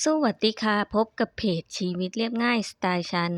สวัสดีค่ะ พบกับเพจชีวิตเรียบง่ายสไตล์ฉัน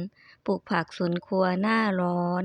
ปลูกผักสวนครัวหน้าร้อน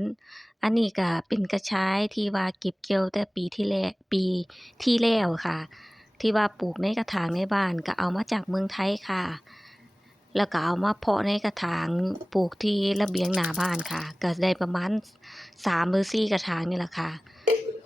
อันนี้ก็เป็นกระชายที่ว่าเก็บเกี่ยวแต่ปีที่แล้วปีที่แล้วค่ะ ที่ว่าปลูกในกระถางในบ้านก็เอามาจากเมืองไทยค่ะ แล้วก็เอามาเพาะในกระถางปลูกที่ระเบียงหน้าบ้านค่ะ ก็ได้ประมาณสามหรือสี่กระถางนี่แหละค่ะ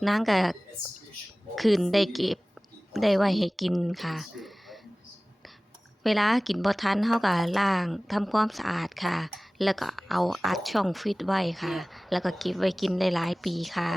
นางก็ขึ้นได้เก็บได้ไว้ให้กินค่ะ เวลากินบ่ทันเฮาก็ล้างทำความสะอาดค่ะ แล้วก็เอาอัดช่องฟิตไว้ค่ะ แล้วก็เก็บไว้กินหลายปีค่ะ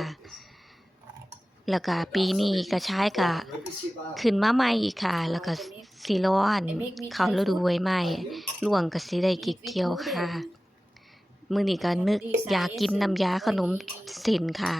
แล้วก็ปีนี้กระชายก็ขึ้นมาใหม่อีกค่ะ แล้วก็สิร้อนเข้าฤดูใบไม้ร่วงก็สิได้ก็บเกี่ยวค่ะมื้อนี้ก็นึกอยากกินน้ำยาขนมส้นค่ะ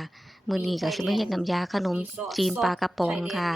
มื้อนี้ก็สิมาเฮ็ดน้ำยาขนมจีนปลากระป๋องค่ะ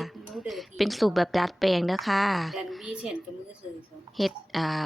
เป็นสูตรแบบดัดแปลงเด้อค่ะ เฮ็ดอ่า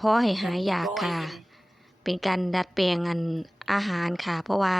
พอให้หายอยากค่ะ เป็นการดัดแปลงอันอาหารค่ะ เพราะว่า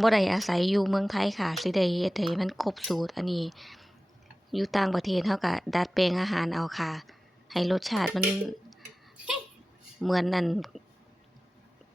บ่ได้อาศัยอยู่เมืองไทยค่ะสิได้เฮ็ดให้มันครบสูตรอันนี้ อยู่ต่างประเทศเฮาก็ดัดแปลงอาหารเอาค่ะ ให้รสชาติมันเหมือนนั่น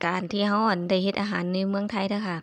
การที่เฮาอันได้เฮ็ดอาหารในเมืองไทยเด้อค่ะ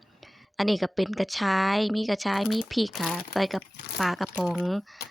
อันนี้ก็เป็นกระชาย มีกระชาย มีพริกค่ะ ไปกับปลากระป๋อง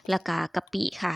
แล้วก็กะปิค่ะ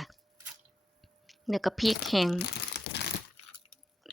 แล้วก็พริกแห้ง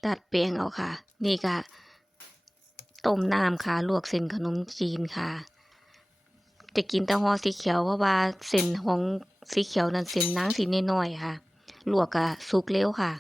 ดัดแปลงเอาค่ะ นี่ก็ต้มน้ำค่ะ ลวกเส้นขนมจีนค่ะ จะกินแต่ห่อสีเขียวเพราะว่าเส้นของสีเขียวนั้นเส้นนางสีน้อยๆค่ะ ลวกก็สุกเร็วค่ะ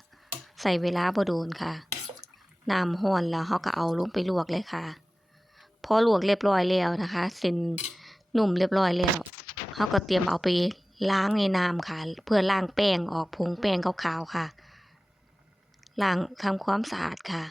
ใส่เวลาบ่โดนค่ะน้ำร้อนแล้วเราก็เอาลงไปลวกเลยค่ะ พอลวกเรียบร้อยแล้วนะคะ เส้นนุ่มเรียบร้อยแล้วเราก็เตรียมเอาไป ล้างในน้ำค่ะ เพื่อล้างแป้งออกผงแป้งขาวๆค่ะล้างทำความสะอาดค่ะ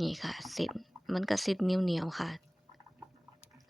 นี่ค่ะเส้นมันก็เส้นเหนียวๆค่ะ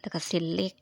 แล้วก็เส้นเล็ก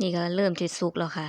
นี่ก็เริ่มจะสุกแล้วค่ะ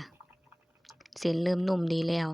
เส้นเริ่มนุ่มดีแล้ว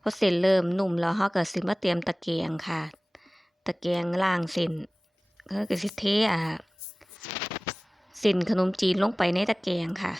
พอเส้นเริ่มนุ่มแล้วเราก็สิมาเตรียมตะแกรงค่ะ ตะแกรงล่างเส้นก็สิเทอ่า เส้นขนมจีนลงไปในตะแกรงค่ะ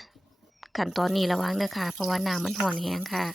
ขั้นตอนนี้ระวังเด้อค่ะ เพราะว่าน้ำมันห่อนแห้งค่ะ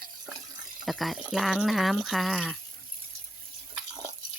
แล้วก็ล้างน้ำค่ะ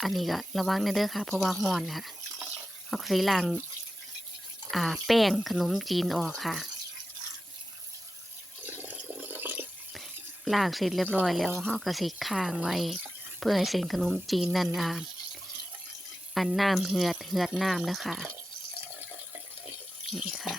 อันนี้ก็ระวังเด้อค่ะ เพราะว่าห่อนค่ะเอาสีล้างอ่าแป้งขนมจีนออกค่ะลากเสร็จเรียบร้อยแล้วเราก็สิค้างไว้ เพื่อให้เส้นขนมจีนนั่นอ่าอันน้ำเหือดเหือดน้ำนะคะ นี่ค่ะ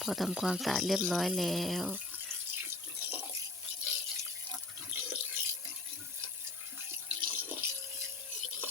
พอทำความสะอาดเรียบร้อยแล้ว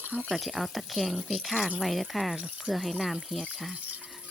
เราก็จะเอาตะแคงไปข้างไว้แล้วค่ะ เพื่อให้น้ำเหียดค่ะ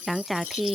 หลังจากที่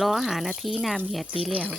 รอหานาทีน้ำเหียดดีแล้ว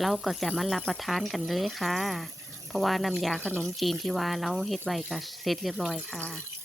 เราก็จะมารับประทานกันเลยค่ะ เพราะว่าน้ำยาขนมจีนที่ว่าเราเฮ็ดไว้ก็เสร็จเรียบร้อยค่ะ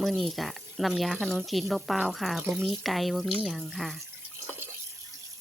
มื้อนี้ก็น้ำยาขนมจีนเปล่าๆค่ะบ่มีไก่บ่มีหยังค่ะ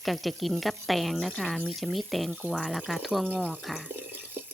ก็จะกินกับแตงนะคะ มีจะมีแตงกวาแล้วก็ถั่วงอกค่ะ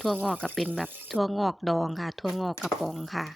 ถั่วงอกก็เป็นแบบถั่วงอกดองค่ะถั่วงอกกระป๋องค่ะ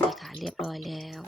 นี่ค่ะ เรียบร้อยแล้ว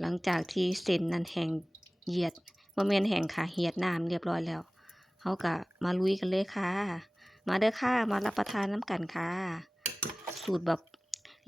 หลังจากที่เส้นนั้นแห้งเหยียดว่าเมนแห้งค่ะเหยียดน้ำเรียบร้อยแล้วเขาก็มาลุยกันเลยค่ะ มาเด้อค่ะ มารับประทานน้ำกันค่ะ สูตรแบบ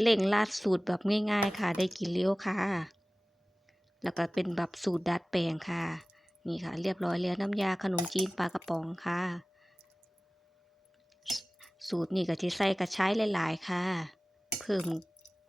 เร่งราดสูตรแบบง่าย ๆ ค่ะ ได้กินเร็วค่ะ แล้วก็เป็นแบบสูตรดัดแปลงค่ะ นี่ค่ะ เรียบร้อยแล้วน้ำยาขนมจีนปลากระป๋องค่ะ สูตรนี่ก็จะใส่กระชายหลาย ๆ ค่ะ เพิ่ม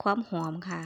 ความหอมค่ะ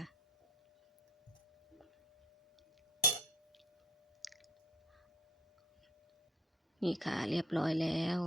นี่ค่ะเรียบร้อยแล้ว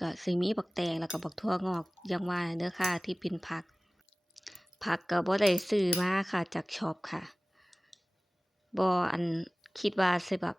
ก็สิมีบักแตงแล้วก็บักทั่วงอกยังว่าเด้อค่ะที่เป็นผัก ผักก็บ่ได้ซื้อมาค่ะจากช็อปค่ะบ่อันคิดว่าสิแบบ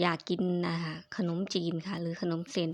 อยากกินอ่าขนมจีนค่ะ หรือขนมเส้น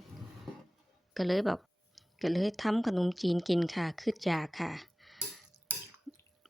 ก็เลยแบบก็เลยทำขนมจีนกินค่ะคืออยากค่ะ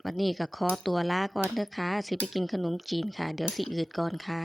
วันนี้ก็ขอตัวลาก่อนเด้อค่ะสิไปกินขนมจีนค่ะ เดี๋ยวสิอืดก่อนค่ะ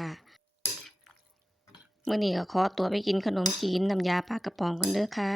เมื่อนี้ก็ขอตัวไปกินขนมจีนน้ำยาปลากระป๋องกันเด้อค่ะ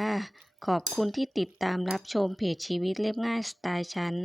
ขอบคุณที่ติดตามรับชมเพจชีวิตเรียบง่ายสไตล์ฉัน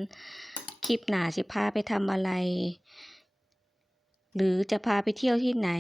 คลิปหนาจะพาไปทำอะไร หรือจะพาไปเที่ยวที่ไหน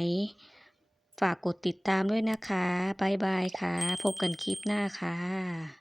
ฝากกดติดตามด้วยนะคะบ๊ายบายค่ะ พบกันคลิปหน้าค่ะ